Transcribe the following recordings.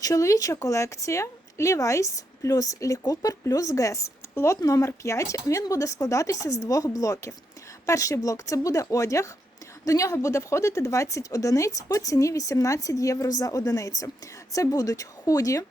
Чоловіча колекція Levi's плюс Lee Cooper плюс Guess. Лот номер 5 Він буде складатися з двох блоків. Перший блок це буде одяг. До нього буде входити 20 одиниць по ціні 18 євро за одиницю. Це будуть худі,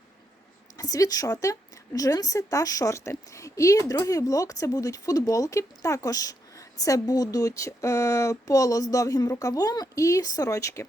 світшоти, джинси та шорти. І другий блок це будуть футболки. Також це будуть е, поло з довгим рукавом і сорочки.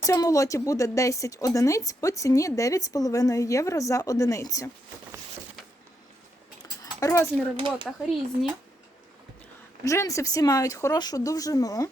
В цьому лоті буде 10 одиниць по ціні 9,5 євро за одиницю. Розміри в лотах різні. Джинси всі мають хорошу довжину.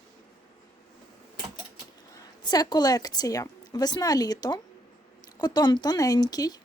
Це колекція весна-літо. Котон тоненький.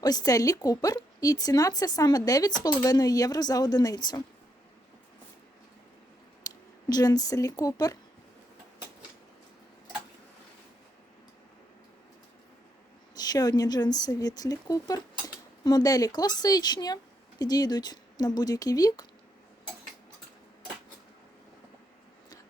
Ось це Лі Купер. І ціна це саме 9,5 євро за одиницю. Джинси Лі Купер. Ще одні джинси від Лі Купер. Моделі класичні, підійдуть на будь-який вік.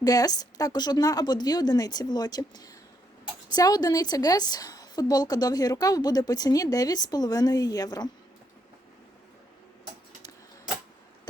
Гес, також одна або дві одиниці в лоті. Ця одиниця Гес, футболка довгий рукав, буде по ціні 9,5 євро.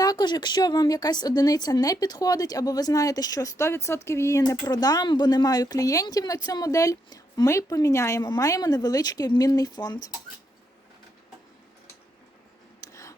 Також, якщо вам якась одиниця не підходить, або ви знаєте, що 100% її не продам, бо не маю клієнтів на цю модель, ми поміняємо, маємо невеличкий обмінний фонд.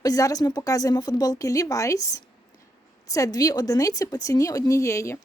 Ось зараз ми показуємо футболки Levi's. Це дві одиниці по ціні однієї.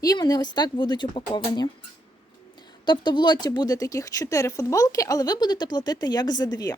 І вони ось так будуть упаковані. Тобто в лоті буде таких 4 футболки, але ви будете платити як за дві.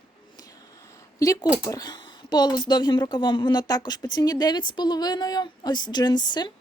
Лі Купер. Поло з довгим рукавом, воно також по ціні 9,5. Ось джинси.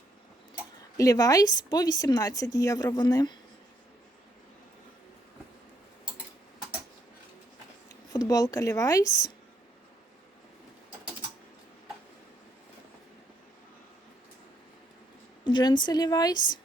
Levi's по 18 євро вони. Футболка Levi's. Джинси Levi's.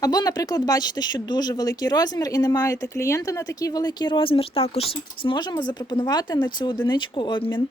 Або, наприклад, бачите, що дуже великий розмір і не маєте клієнта на такий великий розмір, також зможемо запропонувати на цю одиничку обмін.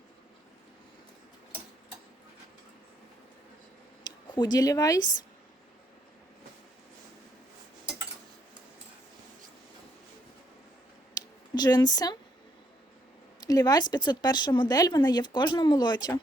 Худі Levi's. Джинси. Levi's 501 модель, вона є в кожному лоті.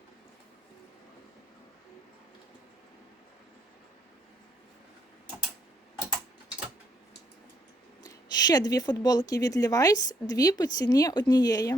Ще дві футболки від Levi's, дві по ціні однієї.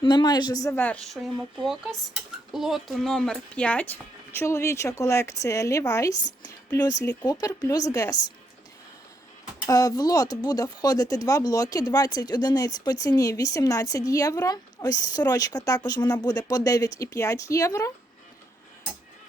Ми майже завершуємо показ лоту номер 5. Чоловіча колекція Levi's, плюс Lee Cooper, плюс Guess. Е, В лот буде входити два блоки, 20 одиниць по ціні 18 євро. Ось сорочка також вона буде по 9,5 євро.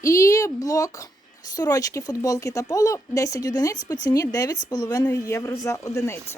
І блок сорочки, футболки та поло 10 одиниць по ціні 9,5 євро за одиницю.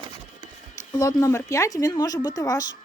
Лот номер 5 він може бути ваш.